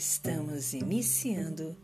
Estamos iniciando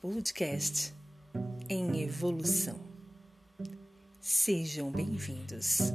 podcast em evolução. Sejam bem-vindos.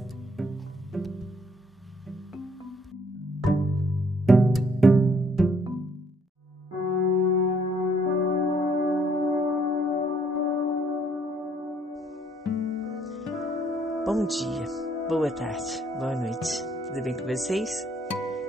Bom dia, boa tarde, boa noite. Tudo bem com vocês?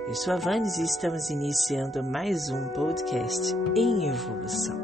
Eu sou a Vanes e estamos iniciando mais um podcast em evolução.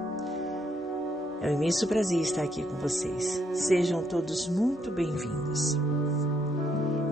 É um imenso prazer estar aqui com vocês. Sejam todos muito bem-vindos.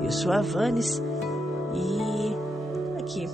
Eu sou a Vanes e aqui,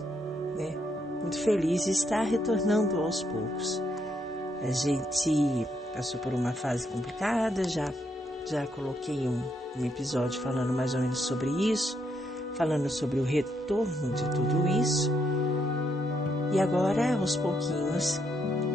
né, muito feliz de estar retornando aos poucos. A gente passou por uma fase complicada, já já coloquei um, um episódio falando mais ou menos sobre isso falando sobre o retorno de tudo isso. E agora, aos pouquinhos,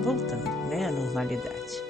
voltando né, à normalidade.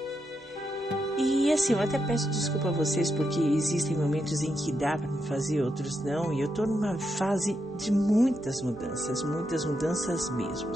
E assim, eu até peço desculpa a vocês porque existem momentos em que dá para fazer, outros não, e eu estou numa fase de muitas mudanças, muitas mudanças mesmo.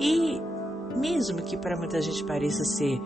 E mesmo que para muita gente pareça ser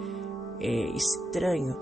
é, estranho,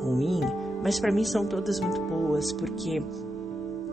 ruim, mas para mim são todas muito boas, porque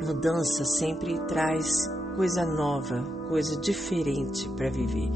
Mudança sempre traz coisa nova, coisa diferente para viver.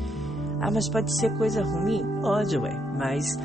Ah, mas pode ser coisa ruim? Pode, ué, mas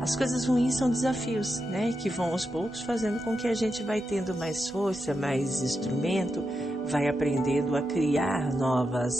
as coisas ruins são desafios, né? Que vão aos poucos fazendo com que a gente vai tendo mais força, mais instrumento, vai aprendendo a criar novas,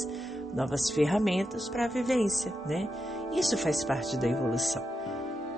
novas ferramentas para a vivência, né? Isso faz parte da evolução.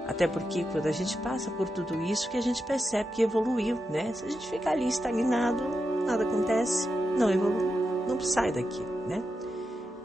Até porque quando a gente passa por tudo isso que a gente percebe que evoluiu, né? Se a gente ficar ali estagnado, nada acontece, não evolui, não sai daqui, né?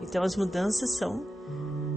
Então as mudanças são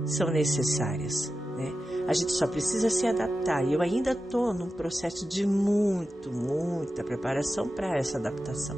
são necessárias, né? A gente só precisa se adaptar. E eu ainda estou num processo de muito, muita preparação para essa adaptação.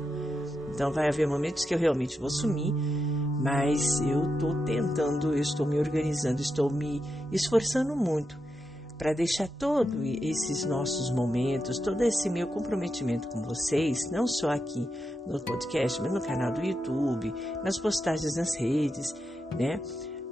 Então vai haver momentos que eu realmente vou sumir, mas eu estou tentando, eu estou me organizando, estou me esforçando muito para deixar todos esses nossos momentos, todo esse meu comprometimento com vocês, não só aqui no podcast, mas no canal do YouTube, nas postagens nas redes, né?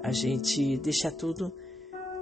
A gente deixar tudo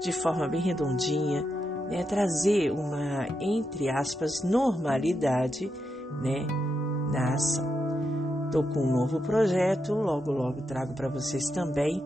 de forma bem redondinha, né? Trazer uma, entre aspas, normalidade, né? Na ação. Estou com um novo projeto, logo, logo trago para vocês também,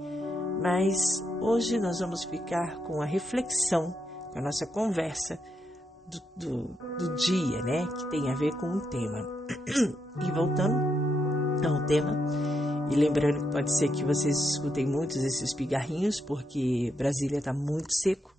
mas hoje nós vamos ficar com a reflexão a nossa conversa do, do, do, dia, né? Que tem a ver com um tema. E voltando ao tema, e lembrando que pode ser que vocês escutem muitos desses pigarrinhos, porque Brasília está muito seco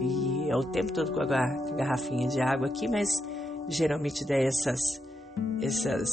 e é o tempo todo com a garrafinha de água aqui, mas geralmente dá essas, essas,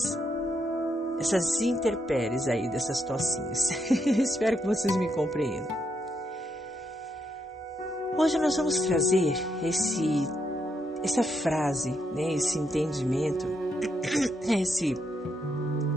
essas interpéries aí dessas tocinhas. Espero que vocês me compreendam. Hoje nós vamos trazer esse, essa frase, né, esse entendimento, esse,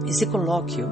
esse colóquio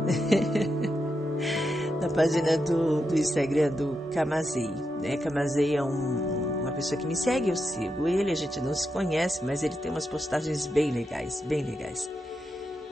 na página do, do Instagram do Kamazei. Né? Kamazei é um, uma pessoa que me segue, eu sigo ele, a gente não se conhece, mas ele tem umas postagens bem legais, bem legais.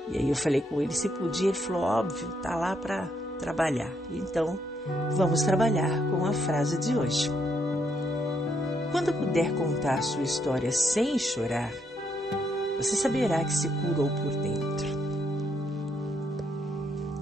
E aí eu falei com ele se podia, ele falou, óbvio, tá lá para trabalhar. Então, vamos trabalhar com a frase de hoje. Quando puder contar sua história sem chorar, você saberá que se curou por dentro.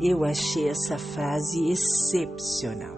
Eu achei essa frase excepcional,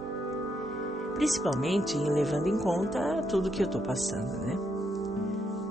principalmente levando em conta tudo que eu estou passando, né?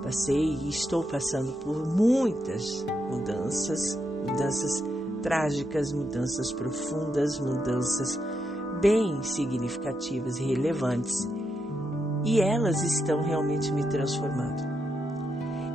Passei e estou passando por muitas mudanças, mudanças trágicas, mudanças profundas, mudanças bem significativas e relevantes e elas estão realmente me transformando.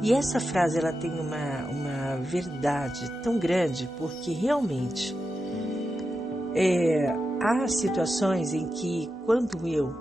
E essa frase ela tem uma, uma verdade tão grande porque realmente é, há situações em que quando eu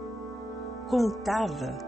contava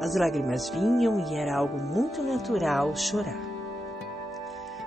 as lágrimas vinham e era algo muito natural chorar.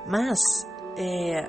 Mas é,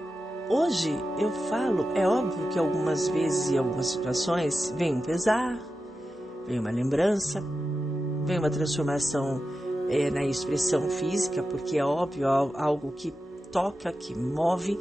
hoje eu falo, é óbvio que algumas vezes e algumas situações vem um pesar, vem uma lembrança, vem uma transformação é, na expressão física, porque é óbvio, algo que toca, que move,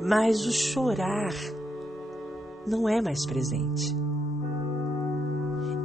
mas o chorar não é mais presente.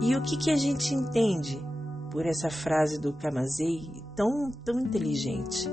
E o que, que a gente entende por essa frase do Kamazei tão, tão inteligente?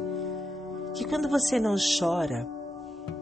Que quando você não chora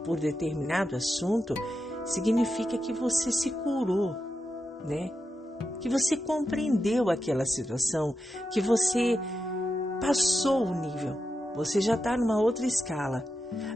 por determinado assunto, significa que você se curou, né? Que você compreendeu aquela situação, que você passou o nível, você já está numa outra escala.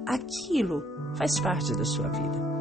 Aquilo faz parte da sua vida.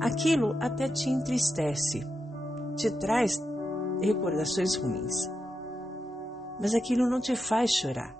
Aquilo até te entristece, te traz recordações ruins. Mas aquilo não te faz chorar.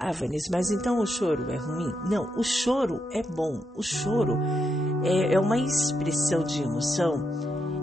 Ah, Vanessa, mas então o choro é ruim? Não, o choro é bom. O choro é, é uma expressão de emoção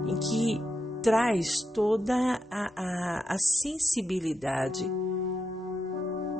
em que traz toda a, a, a sensibilidade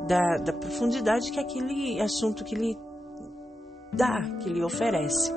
da, da profundidade que aquele assunto que lhe dá, que lhe oferece.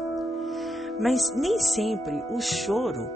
Mas nem sempre o choro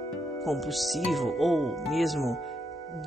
compulsivo ou mesmo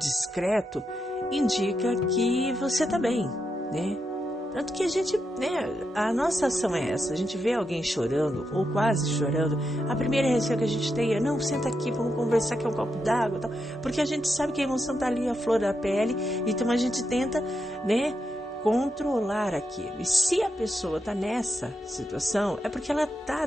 discreto indica que você está bem, né? Tanto que a gente, né, a nossa ação é essa, a gente vê alguém chorando ou quase chorando, a primeira reação que a gente tem é, não, senta aqui, vamos conversar que é um copo d'água tal, porque a gente sabe que a emoção está ali, a flor da pele, então a gente tenta, né, controlar aquilo. E se a pessoa está nessa situação, é porque ela está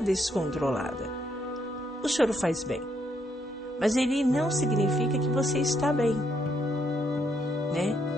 descontrolada. O choro faz bem, mas ele não significa que você está bem, né?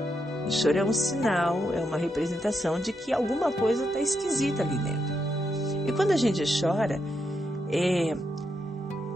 O choro é um sinal, é uma representação de que alguma coisa está esquisita ali dentro. E quando a gente chora, é,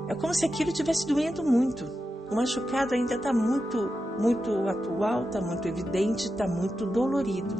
é como se aquilo estivesse doendo muito. O machucado ainda está muito, muito atual, está muito evidente, está muito dolorido.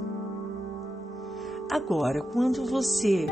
Agora, quando você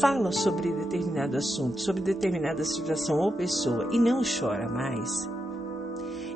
fala sobre determinado assunto, sobre determinada situação ou pessoa e não chora mais,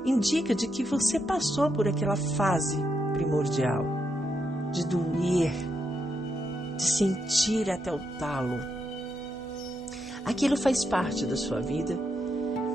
indica de que você passou por aquela fase primordial de doer, de sentir até o talo. Aquilo faz parte da sua vida,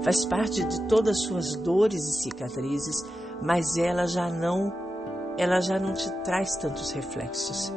faz parte de todas as suas dores e cicatrizes, mas ela já não, ela já não te traz tantos reflexos.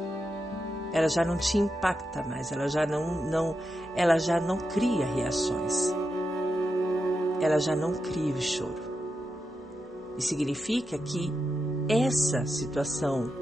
Ela já não te impacta mais, ela já não, não, ela já não cria reações. Ela já não cria o choro. E significa que essa situação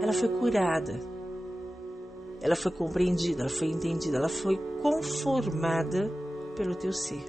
ela foi curada. Ela foi compreendida, ela foi entendida, ela foi conformada pelo teu ser.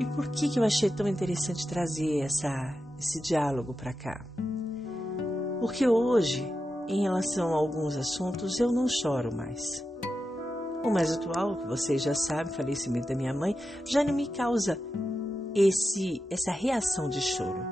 E por que, que eu achei tão interessante trazer essa, esse diálogo para cá? Porque hoje, em relação a alguns assuntos, eu não choro mais. O mais atual, que vocês já sabem, o falecimento da minha mãe, já não me causa esse essa reação de choro.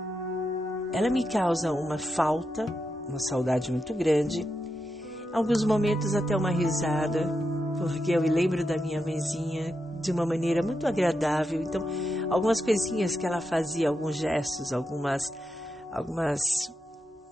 Ela me causa uma falta, uma saudade muito grande, alguns momentos até uma risada, porque eu me lembro da minha mãezinha de uma maneira muito agradável. Então, algumas coisinhas que ela fazia, alguns gestos, algumas algumas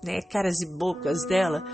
né, caras e bocas dela,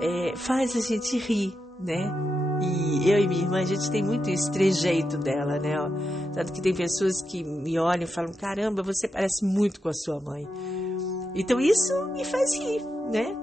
é, faz a gente rir, né? E eu e minha irmã, a gente tem muito esse trejeito dela, né? Tanto que tem pessoas que me olham e falam: caramba, você parece muito com a sua mãe. Então isso me faz rir, né?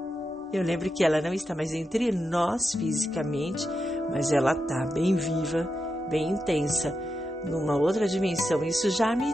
Eu lembro que ela não está mais entre nós fisicamente, mas ela está bem viva, bem intensa, numa outra dimensão. Isso já me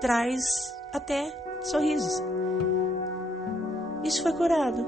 traz até sorrisos. Isso foi curado.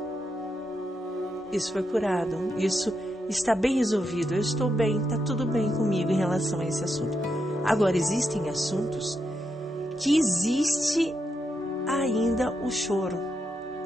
Isso foi curado. Isso está bem resolvido, eu estou bem, está tudo bem comigo em relação a esse assunto. Agora, existem assuntos que existe ainda o choro,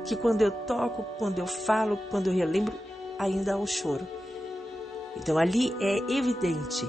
que quando eu toco, quando eu falo, quando eu relembro, ainda há o choro. Então ali é evidente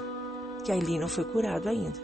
que ali não foi curado ainda.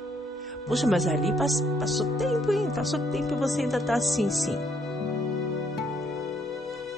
Poxa, mas ali passou tempo, hein? Passou tempo e você ainda está assim, sim.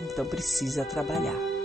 Então precisa trabalhar.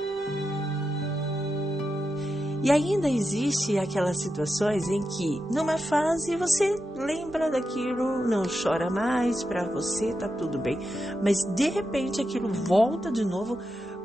E ainda existe aquelas situações em que, numa fase, você lembra daquilo, não chora mais, para você tá tudo bem. Mas de repente aquilo volta de novo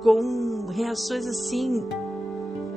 com reações assim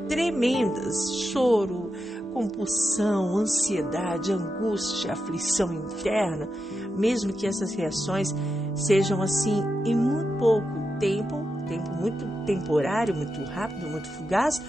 tremendas, choro, compulsão, ansiedade, angústia, aflição interna, mesmo que essas reações sejam assim em muito pouco tempo, tempo muito temporário, muito rápido, muito fugaz,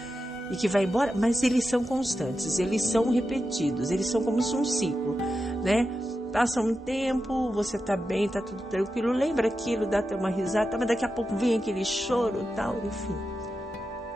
e que vai embora, mas eles são constantes, eles são repetidos, eles são como se um ciclo, né? Passa um tempo, você tá bem, tá tudo tranquilo, lembra aquilo, dá até uma risada, mas daqui a pouco vem aquele choro tal, enfim.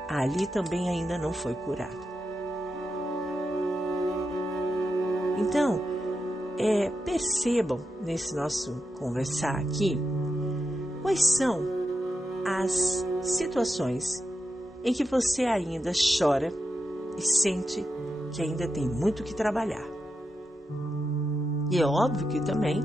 Ali também ainda não foi curado. Então, é, percebam nesse nosso conversar aqui quais são as situações em que você ainda chora e sente que ainda tem muito que trabalhar. E é óbvio que também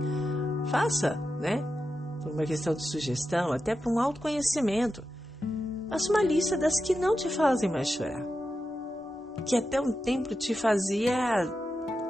faça, né? Por uma questão de sugestão, até para um autoconhecimento. Faça uma lista das que não te fazem mais chorar. Que até um tempo te fazia,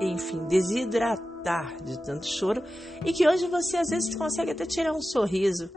enfim, desidratar de tanto choro e que hoje você às vezes consegue até tirar um sorriso,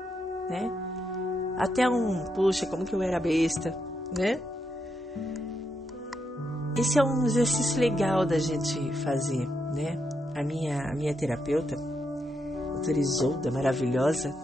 né? Até um, puxa, como que eu era besta, né? Esse é um exercício legal da gente fazer, né? A minha, a minha terapeuta, doutora Isolda, maravilhosa,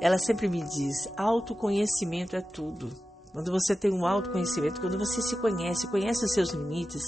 ela sempre me diz: autoconhecimento é tudo. Quando você tem um autoconhecimento, quando você se conhece, conhece os seus limites,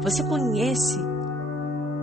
você conhece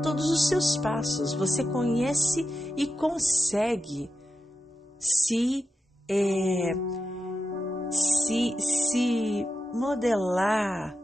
todos os seus passos, você conhece e consegue se é, se, se modelar,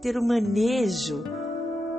ter o manejo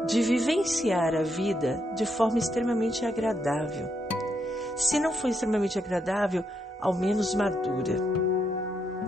de vivenciar a vida de forma extremamente agradável. Se não for extremamente agradável, ao menos madura,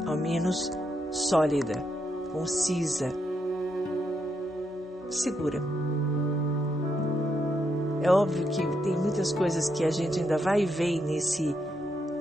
ao menos sólida, concisa, segura. É óbvio que tem muitas coisas que a gente ainda vai ver nesse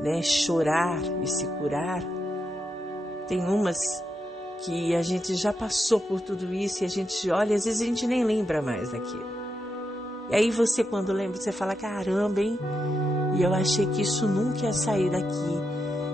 né, chorar e se curar. Tem umas que a gente já passou por tudo isso e a gente olha, às vezes a gente nem lembra mais daquilo. E aí você, quando lembra, você fala: caramba, hein? E eu achei que isso nunca ia sair daqui.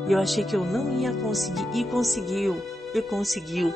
E eu achei que eu não ia conseguir. E conseguiu. E conseguiu.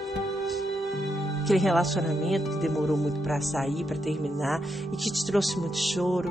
Aquele relacionamento que demorou muito para sair, para terminar e que te trouxe muito choro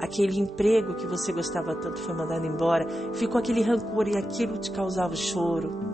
aquele emprego que você gostava tanto foi mandado embora, ficou aquele rancor e aquilo te causava choro.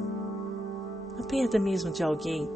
A perda mesmo de alguém,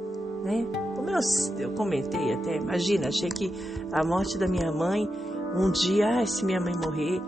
né? Como eu, eu comentei até, imagina, achei que a morte da minha mãe, um dia, ah, se minha mãe morrer,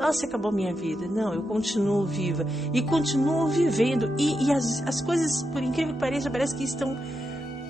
nossa, acabou minha vida. Não, eu continuo viva e continuo vivendo. E, e as, as coisas, por incrível que pareça, parece que estão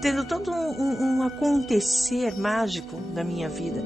tendo todo um, um, um acontecer mágico na minha vida.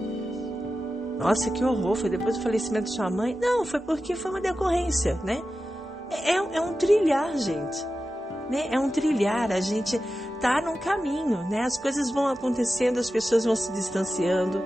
Nossa, que horror, foi depois do falecimento de sua mãe? Não, foi porque foi uma decorrência, né? É, é, é um trilhar, gente. Né? É um trilhar, a gente tá num caminho, né? As coisas vão acontecendo, as pessoas vão se distanciando,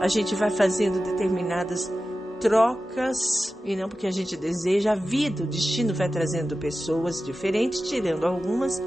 a gente vai fazendo determinadas trocas, e não porque a gente deseja, a vida, o destino vai trazendo pessoas diferentes, tirando algumas,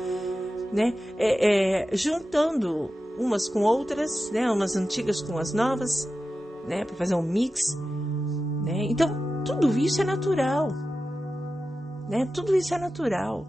né? É, é, juntando umas com outras, né? Umas antigas com as novas, né, para fazer um mix, né? Então, tudo isso é natural, né? Tudo isso é natural,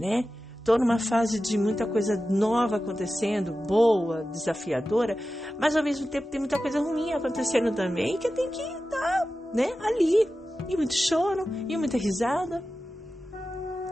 né? Estou numa fase de muita coisa nova acontecendo, boa, desafiadora, mas ao mesmo tempo tem muita coisa ruim acontecendo também que tem que estar, né, ali. E muito choro, e muita risada.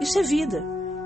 Isso é vida.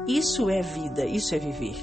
Isso é vida, isso é viver.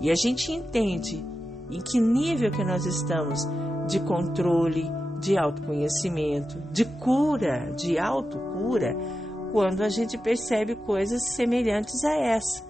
E a gente entende em que nível que nós estamos de controle, de autoconhecimento, de cura, de autocura, quando a gente percebe coisas semelhantes a essa.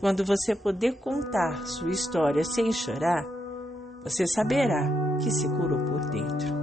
Quando você poder contar sua história sem chorar, você saberá que se curou por dentro.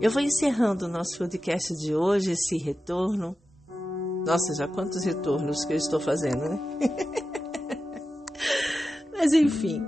Eu vou encerrando o nosso podcast de hoje, esse retorno. Nossa, já quantos retornos que eu estou fazendo, né? Mas enfim,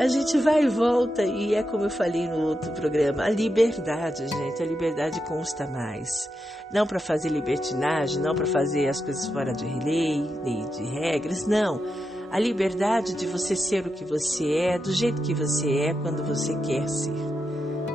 a gente vai e volta e é como eu falei no outro programa, a liberdade, gente, a liberdade consta mais. Não para fazer libertinagem, não para fazer as coisas fora de lei, de regras, não. A liberdade de você ser o que você é, do jeito que você é, quando você quer ser,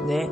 né?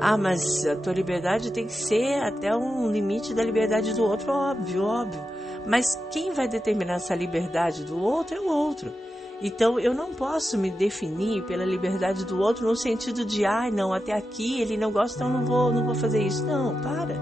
Ah, mas a tua liberdade tem que ser até um limite da liberdade do outro, óbvio, óbvio. Mas quem vai determinar essa liberdade do outro é o outro. Então eu não posso me definir pela liberdade do outro no sentido de, ai, ah, não, até aqui ele não gosta, então não vou, não vou fazer isso. Não, para.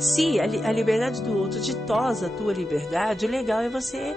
Se a, a liberdade do outro ditosa a tua liberdade, o legal é você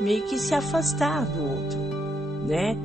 meio que se afastar do outro, né?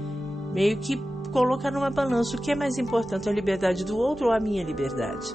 Meio que colocar numa balança o que é mais importante, a liberdade do outro ou a minha liberdade.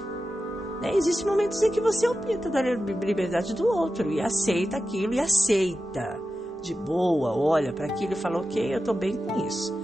Né? Existem momentos em que você opta da liberdade do outro e aceita aquilo e aceita de boa, olha para aquilo e fala, ok, eu estou bem com isso.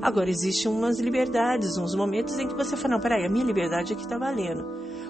Agora, existem umas liberdades, uns momentos em que você fala, não, peraí, a minha liberdade aqui está valendo.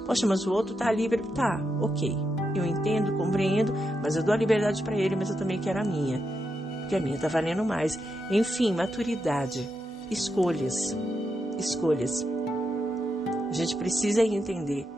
Poxa, mas o outro está livre. Tá, ok. Eu entendo, compreendo, mas eu dou a liberdade para ele, mas eu também quero a minha. Porque a minha está valendo mais. Enfim, maturidade. Escolhas. Escolhas. A gente precisa entender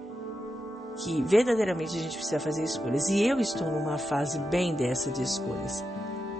que verdadeiramente a gente precisa fazer escolhas. E eu estou numa fase bem dessa de escolhas,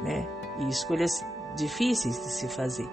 né? E escolhas difíceis de se fazer,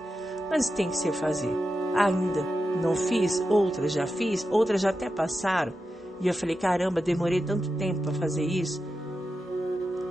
mas tem que se fazer. Ainda não fiz, outras já fiz, outras já até passaram. E eu falei, caramba, demorei tanto tempo para fazer isso.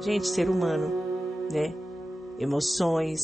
Gente, ser humano, né? Emoções,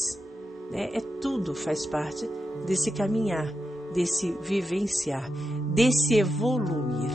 né? É tudo faz parte desse caminhar, desse vivenciar, desse evoluir,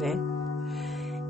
né?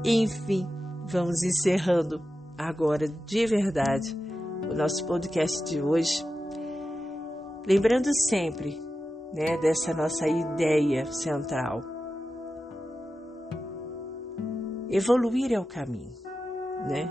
Enfim, vamos encerrando agora de verdade o nosso podcast de hoje. Lembrando sempre né, dessa nossa ideia central. Evoluir é o caminho, né?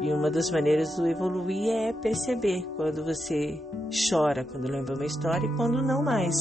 E uma das maneiras do evoluir é perceber quando você chora, quando lembra uma história e quando não mais.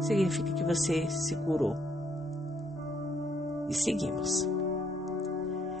Significa que você se curou. E seguimos.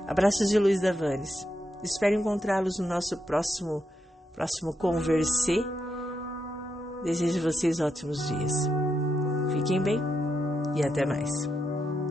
Abraços de Luiz Davanes. Espero encontrá-los no nosso próximo próximo conversê. Desejo a vocês ótimos dias. Fiquem bem e até mais.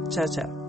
Tchau, tchau.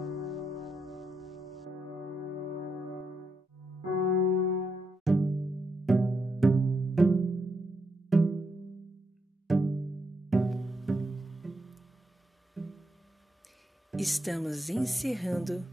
Estamos encerrando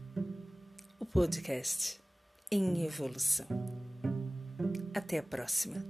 podcast em evolução. Até a próxima.